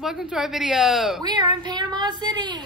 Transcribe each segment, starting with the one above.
welcome to our video. We are in Panama City.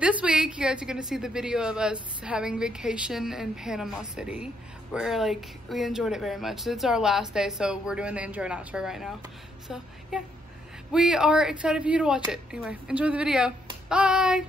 This week, you guys are gonna see the video of us having vacation in Panama City. We're like, we enjoyed it very much. It's our last day, so we're doing the intro and outro right now. So, yeah. We are excited for you to watch it. Anyway, enjoy the video. Bye!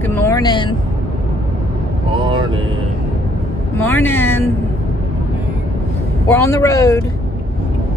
Good morning. Morning. Morning. We're on the road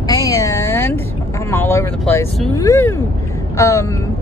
and I'm all over the place. Woo! Um,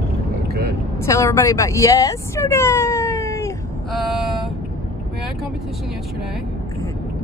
Okay. tell everybody about yesterday. Uh, we had a competition yesterday.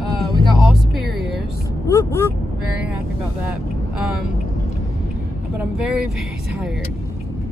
Uh, we got all superiors. Whoop, whoop. Very happy about that. Um, but I'm very, very tired.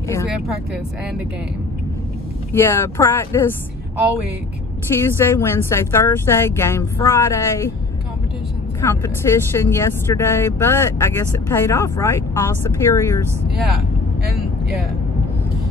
Because Yeah. we have practice and a game Yeah, practice all week. Tuesday, Wednesday, Thursday, game Friday, Competition. Saturday. competition yesterday, but I guess it paid off, right? All superiors. Yeah. And yeah.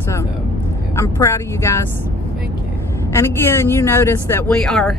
So So, yeah. I'm proud of you guys. thank you. And again, you notice that we are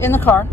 in the car.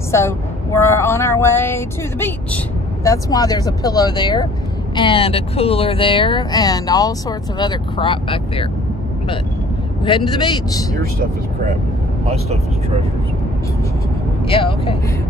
So we're on our way to the beach. That's why there's a pillow there and a cooler there and all sorts of other crap back there. But we're heading to the beach. Your stuff is crap. My stuff is treasures. Yeah, okay.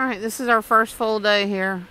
All right, this is our first full day here.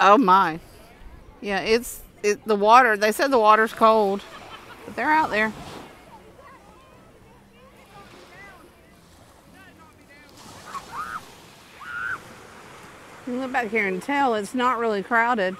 Oh my. Yeah, it's it, the water. They said the water's cold, but they're out there. You look back here and tell it's not really crowded.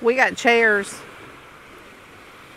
We got chairs,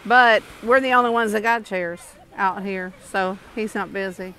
but we're the only ones that got chairs out here, so he's not busy.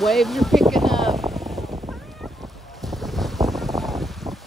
Waves are picking up.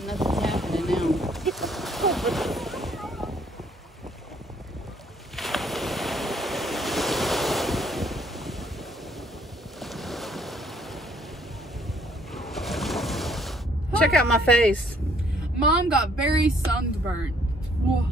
Nothing's happening now. Check out my face. Mom got very sunburned. Whoa.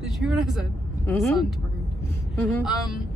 Did you hear what I said? Mhm. Sunburnt. Mhm. Um,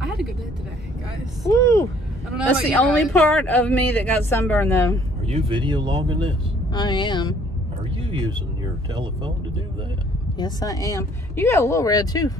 I had a good day today, guys. Woo! I don't know That's the only guys. part of me that got sunburned, though. Are you video logging this? I am. Are you using your telephone to do that? Yes, I am. You got a little red too.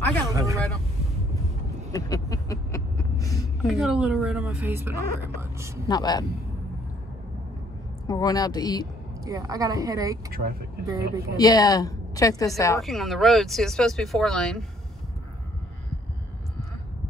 I got a little red on. I got a little red on my face, but not very much. Not bad. We're going out to eat. Yeah, I got a headache. Traffic. Very big headache. Yeah, check this out. Working on the road. See, it's supposed to be four lane,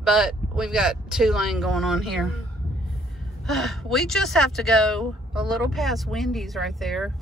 but we've got two lane going on here. We just have to go a little past Wendy's right there,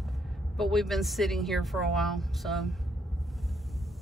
but we've been sitting here for a while, so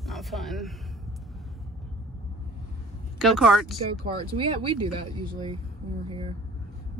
not fun. Go karts. Go karts. We ha- we do that usually when we're here.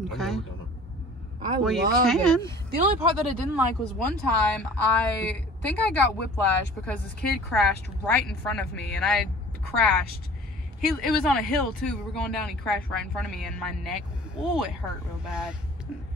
Okay. never done it. I Well, you can. it. The only part that I didn't like was one time I think I got whiplash because this kid crashed right in front of me and I crashed. He it was on a hill too. We were going down. He crashed right in front of me and my neck. Oh, it hurt real bad.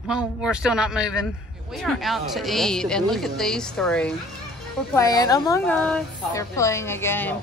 Well, we're still not moving. We are out to eat, and look at these three. We're playing Among Us. They're playing a game.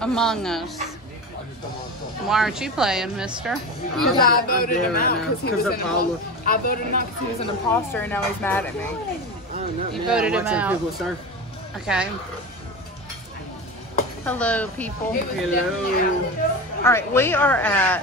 Among Us. Why aren't you playing, mister? Because I voted him out because he was an imposter. I voted him out because he was an imposter and now he's mad at me. You voted him out. Okay. Hello, people. Hello. All right, we are at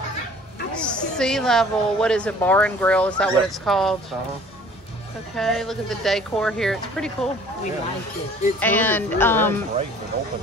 C Level. What is it? Bar and Grill. Is that what it's called? Uh-huh. Okay, look at the decor here. It's pretty cool. We like it. And um, Great and open.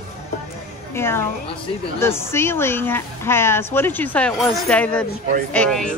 you know, I see that. the ceiling has. What did you say it was, David? Spray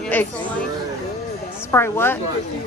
Ex- ex- spray what?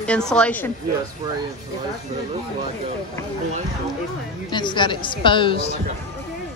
Insulation. Yeah, spray insulation, it looks like a blanket. It's got exposed.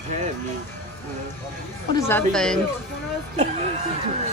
Have you? What is that thing?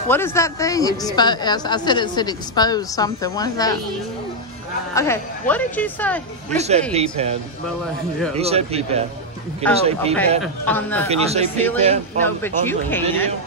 What is that thing? Expo- I said it said exposed something. What is that? Okay, what did you say? He said Repeat. P-pad. But like, yeah, He said P-pad. Can you Oh, say okay. P-pad? On the- Can you on say the ceiling? P-pad? No, on- but on you can't. video?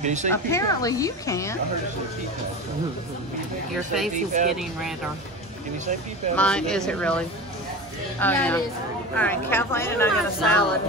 Can you say P-pad? Apparently you can't. I heard it say P-pad. Your face is getting redder. Can you say P-pad? Mine is it really? Oh yeah. All right, Kathleen and I got a salad.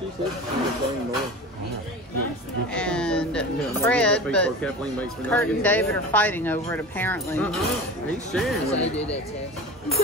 She said the same more. and Yeah, bread, before but Kathleen makes me not Kurt and. David are fighting over it apparently. Uh-uh. He's sharing with me.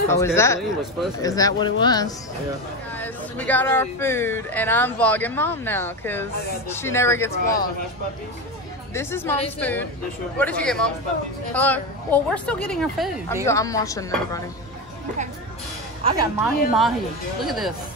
Oh, is that Kathleen was fussing is at that what it was? Yeah. Guys, we got our food, and I'm vlogging mom now because she never gets vlogged. This is mom's food. What did you get, mom? Hello. Well, we're still getting our food. I'm, dear. I'm watching everybody. I got mahi mahi. Look at this.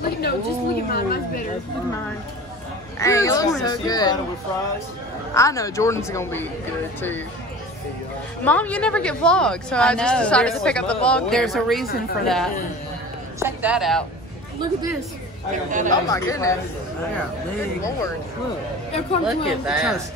Look, no, just look at mine. Mine's better. Look at mine. Hey, it looks so good. I know Jordan's gonna be good too. Mom, you never get vlogged, so I, I just decided to pick up the vlog. There's a reason for that. Check that out. Look at this. Oh my goodness. Good lord. They're Look at that.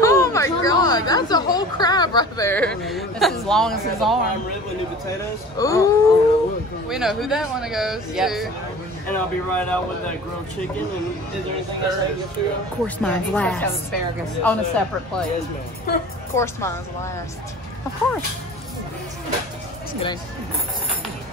Oh my god, that's a whole crab right there. It's as long as his arm. Ooh. Oh, we know who that one goes Yep. to. And I'll be right out with that grilled chicken. And is there anything else I can get through? Of course, mine's last. asparagus on a separate plate. Of course, mine's last. Of course. Just kidding.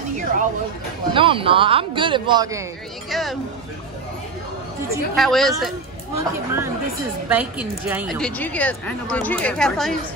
You're all over the place. No, I'm not. I'm good at vlogging. There you go. Did you How is it? Look at mine. This is bacon jam. Uh, did you get? Ain't Did you get that Kathleen's?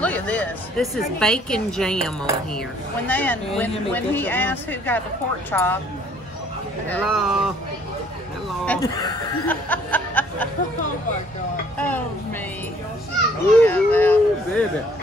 Look at this. This is bacon jam on here. When they when when he asked who got the pork chop. Hello. Hello. Oh my God. Oh, me. Look Baby. at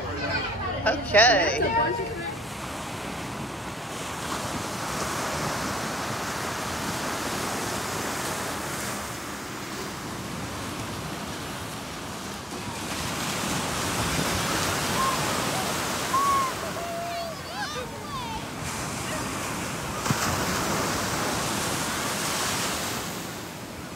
that. Okay.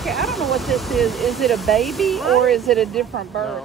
Okay, I don't know what this is. Is it a baby or is it a different bird?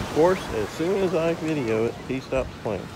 Of course, as soon as I video it, he stops playing.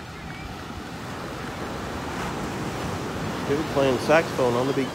He was playing saxophone on the beach.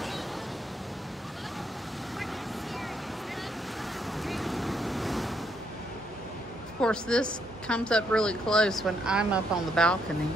Of course, this comes up really close when I'm up on the balcony.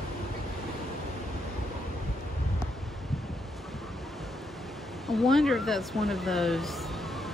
Wonder if that's one of those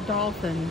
dolphin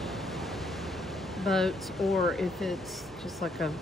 boats or if it's just like a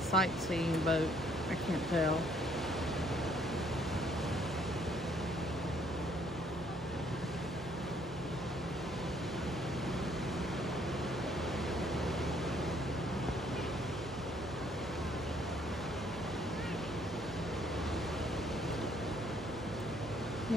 sightseeing boat. I can't tell.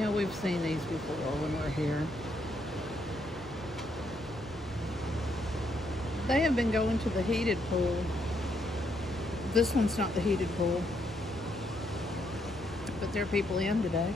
Yeah, we've seen these before when we're here. They have been going to the heated pool. This one's not the heated pool. But there are people in today.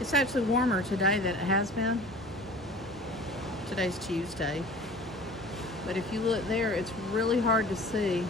It's actually warmer today than it has been. Today's Tuesday. But if you look there, it's really hard to see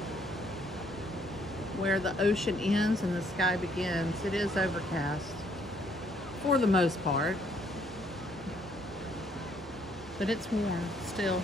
where the ocean ends and the sky begins. It is overcast for the most part, but it's warm still.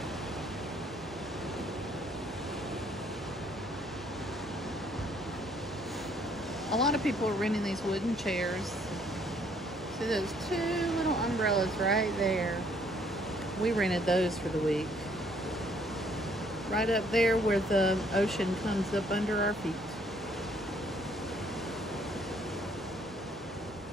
A lot of people are renting these wooden chairs. See those two little umbrellas right there? We rented those for the week. Right up there where the ocean comes up under our feet.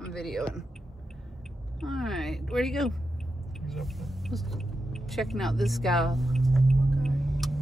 I'm videoing. Alright, where'd he go? He's up there. Just checking out this guy.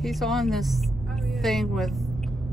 He's on this Oh, yeah. thing with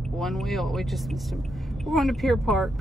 one wheel. We just missed him. We're going to Pier Park.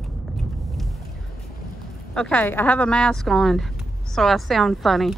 Okay, I have a mask on, so I sound funny.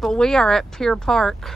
But we are at Pier Park.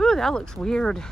Ooh, that looks weird.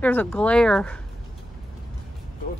There's a glare. Oh,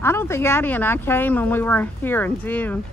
I don't think Addie and I came when we were here in June.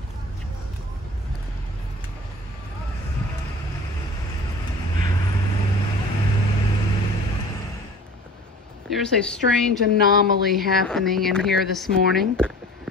There's a strange anomaly happening in here this morning.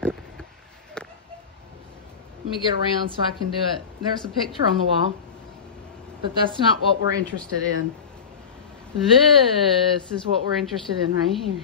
Let me get around so I can do it. There's a picture on the wall, but that's not what we're interested in. This is what we're interested in right here.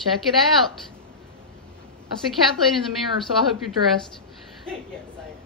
Check it out. I see Kathleen in the mirror, so I hope you're dressed. yes, I am.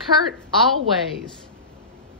Kurt always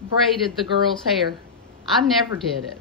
braided the girl's hair. I never did it.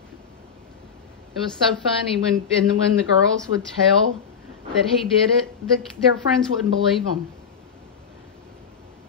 It was so funny when and when the girls would tell that he did it, the, their friends wouldn't believe them.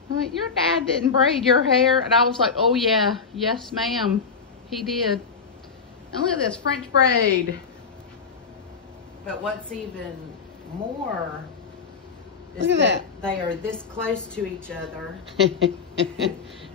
I went, your dad didn't braid your hair, and I was like, oh yeah, yes ma'am, he did. And look at this French braid. But what's even more is Look at that, they are this close to each other.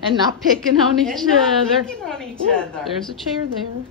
and not picking on each and not other. picking on each Ooh, other. There's a chair there.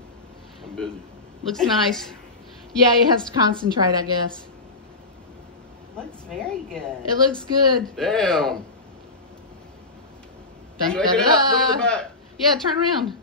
I'm busy. Looks nice. Yeah, he has to concentrate, I guess. Looks very good. It looks good. Damn. Dun, Check dun, it out. Look at the back. Yeah, turn around.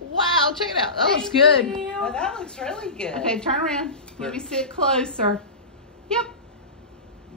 Wow, check it out. That looks good. Oh, that looks really good. Okay, turn around. Let me sit closer. Yep.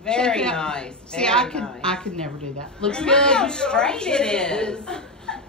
very it out. nice. See, I could nice. I could never do that. Looks Look how straight it is.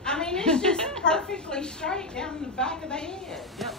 I mean, it's just perfectly straight down the back of the head. Yep.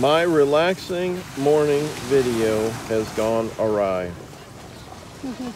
My relaxing morning video has gone awry. Did you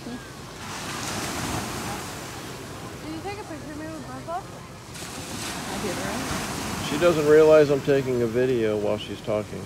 take a picture of me with Bertha? I did right. She doesn't realize I'm taking a video while she's talking.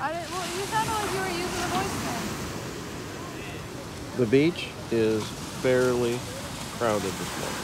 I didn't. Well, you sounded like you were using the voice thing. The beach is fairly crowded this morning.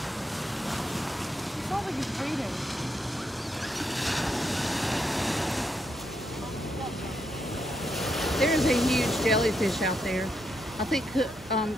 You sound like he's breathing. There's a huge jellyfish out there. I think um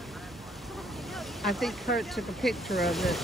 I think Kurt took a picture of it.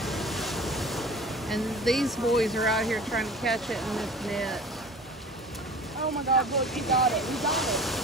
And these boys are out here trying to catch it in this net. Oh my God! Look, he got it. He got it.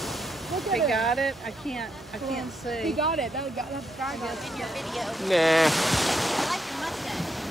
Look at They it. got it? I can't I can't see. He got it. That guy, that guy got it. Nah.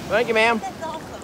Thank you, ma'am. That's awesome.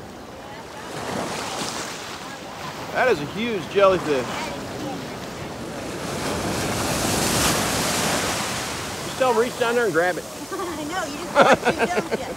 That is a huge jellyfish. Tell him reach down there and grab it. I know, you just want to, don't you?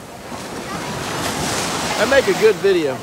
That make a good video.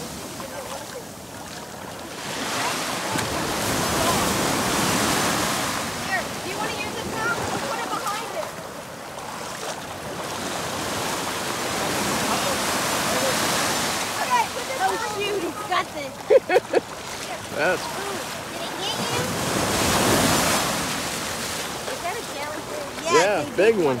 Yeah, yeah big one.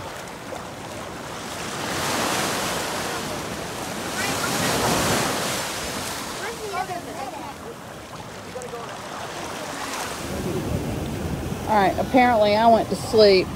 All right, apparently I went to sleep.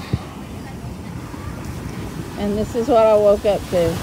And this is what I woke up to.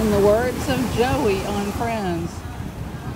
In the words of Joey on Friends,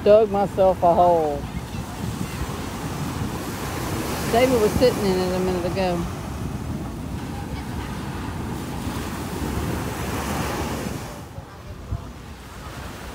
dug myself a hole. David was sitting in it a minute ago.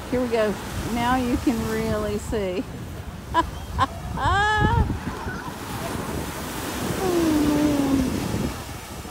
Here we go. Now you can really see.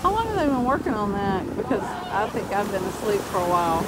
How long have they been working on that? Because I think I've been asleep for a while.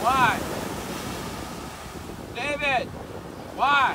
Why? David! Why?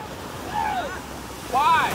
Why?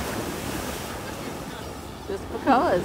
Just because.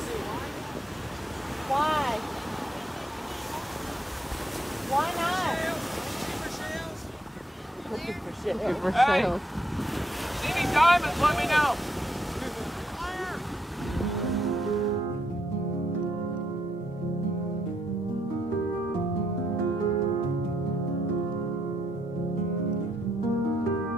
Why? Why not? Looking for Hey. shells. See any diamonds, let me know.